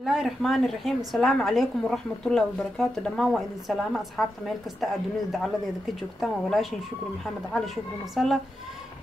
bismillaahi raxmaani raxiim asalaamu calaykum waraxmatullaahi wabarakaatu dhammaan waa idin salaamo asxaabta meel kasta aad dunida dacaladeeda ka joogtaan. Waa walaashin shukri maxamed cali shukri masala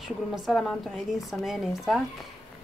shukri masala maanta waxay idiin sameyneysaa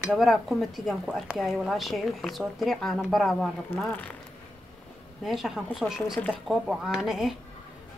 gabaraa komatigan ku arkayo walaashay waxay soo tiri caano baraa baan rabnaa. Meesha waxaan ku soo shubay saddex koob oo caano ah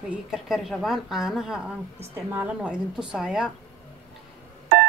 way ii karkari rabaan. Caanaha aan isticmaalan waa idin tusayaa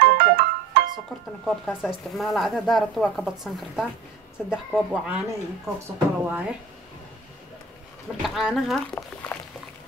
marka sokortana koobkaasa isticmaala. Adi hadaa rabto waa ka badsan kartaa saddex koob oo caano iyo koob sokora waaye. Marka caanaha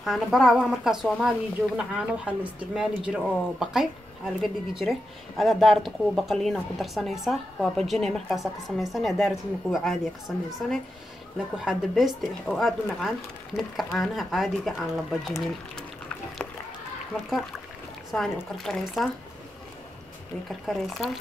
caano baraawaha markaa soomaaliya joogna caano waxaa la isticmaali jiray oo baqay waxaa laga dhigi jiray. Ada daarata kuwa baqaliina ku darsanaysaa waa bajinay markaasa ka samaysana daaratadna kuwa caadiya ka samaysana laakiin waxaa dabeesta ah oo aada u macaan midka caanaha caadiga aan la bajinin. Marka saani u karkaraysaa way karkaraysaa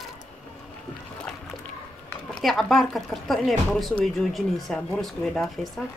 markay cabaar karkarto inay buriso way joojinaysaa buriska way dhaafaysaa.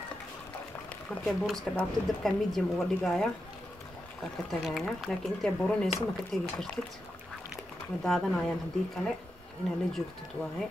Markay buriska dhaafto dabka medium uga dhigaya waa ka tagaya. Laakiin intay burinayso ma ka tegi kartid. Way daadanayaan haddii kale inaad la joogtid waaye.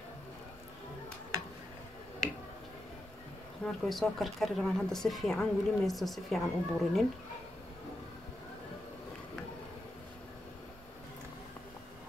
Marka way soo karkari rabaan hadda si fiican weli maysan si fiican u burinin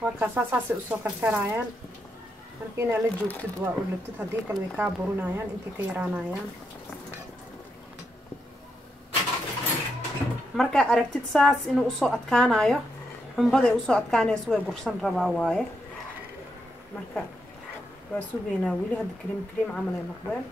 waa kaasaa u soo karkarayaan marka inaad la joogtid waa u labtid haddii kale way kaa burinayaan intay ka yaraanayaan. Markaa aragtid saas inuu u soo adkaanayo xumbaday u soo adkaanayso way gursan rabaa waaye. Marka waa sugaynaa weli hadda kariim kariim camal ay noqdeen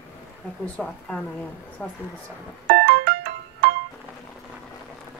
laakiin way soo adkaanayaan. Saas iga socda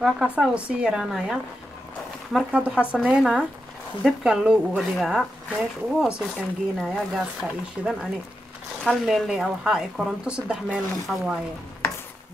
waa kaasaa wuu sii yaraanayaa. Marka hadda waxaa sameynaa meelle ah waxaa ay koronto saddex meelna maxaa waaye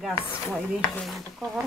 gaas waa idiin sheegay ka hor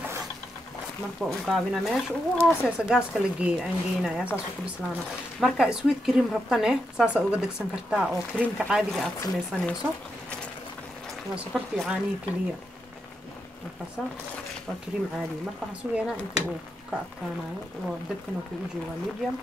marka waa u gaabina meesha ugu hooseysa gaaska la geey aan geenaya saas ku bislaana marka sweet cream rabtane saasaa uga degsan kartaa oo creamka caadiga aad sameysanayso waa sokortii caanihii keliya markaasa waa cream caadi marka waxaan sugaynaa inta uu ka adkaanayo oo dabkana ku u joogaa medium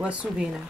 waa sugaynaa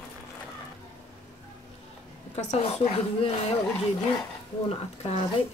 markaasa wuu soo gaduudanaya waa ujeediin wuuna adkaaday.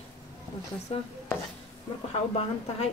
Markaasa marka waxaa u baahan tahay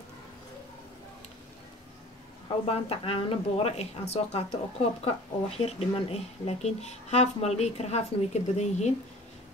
waxaa u baahan tahay caano booro ah aan soo qaato oo koobka oo waxyar dhiman ah laakiin haaf ma la dhigi kara haafna way ka badan yihiin.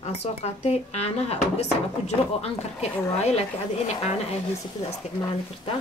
Aan soo qaatay caanaha oo gasaca ku jiro oo ankarka e waaye laakiin adi inay aad haysatada isticmaali kartaa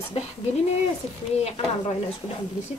fiican aan raba inaa isku dhex gelisid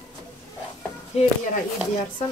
heel yaraa ii diyaarsan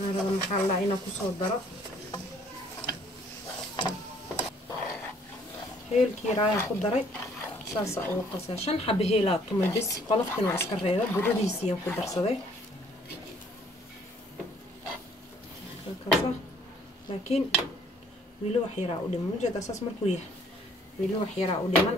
aan raba maxaa laa inaan kusoo daro heelkii raaya ku daray saasa ugu qasaa shan xaba heelaa tumay bis qoloftan waa iska reeba buradiisiiyaan ku darsaday kasa laakiin weli wax yaraa u dhiman ujeeda saas markuu yahay weli wax yaraa u dhiman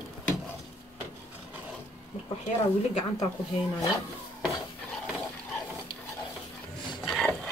الكحيره ويلي قعنت اكل هنا لا.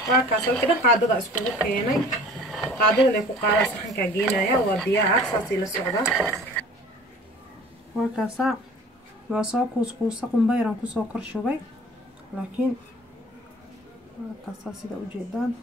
آه، هكا صار كده قاعدة اسكو كيناي قاعدة نكو قاعدة صحن كاجينا يا وديا عكسه للسعوده هكا صار ما صار كوسكوسه قنبيرة كوسو كرشوبي. لكن هكا صار سيدة وجدان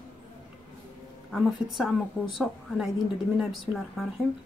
أما في تسع أما كوسو أنا عيدين ددمنا بسم الله الرحمن الرحيم.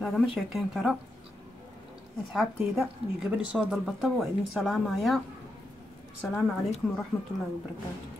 దూరం كرا اتعبت أصحابتيدا يقبل صوت البطة وإن سلام يا. السلام عليكم ورحمة الله وبركاته.